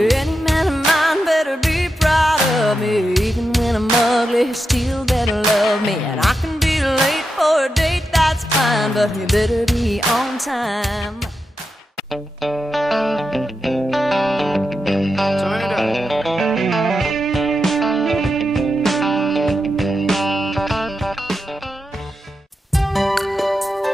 Any man of mine better be proud of me. Even when I'm ugly, he still better love me. And I can be late for a date, that's fine, but he better be on time.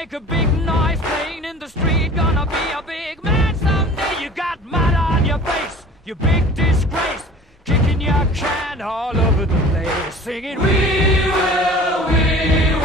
Make a big noise playing in the street. Gonna be a big man someday. You got mud on your face, you big disgrace. Kicking your can all over the place. Singing, We will, we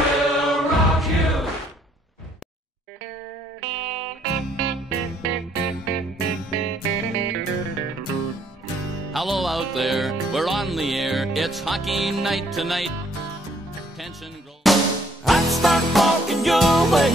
will rock you. Hello out there, we're on the air. It's hockey night tonight. Tension. I'd start walking your way,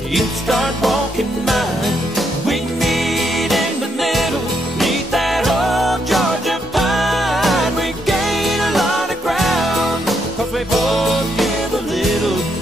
you'd start walking mine. We meet in the middle, meet that old Georgia pine. We gain a lot of ground, cause we both give a little.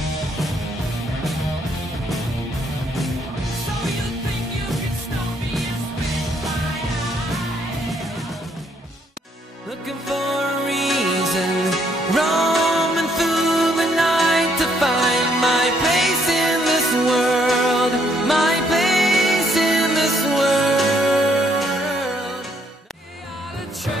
church.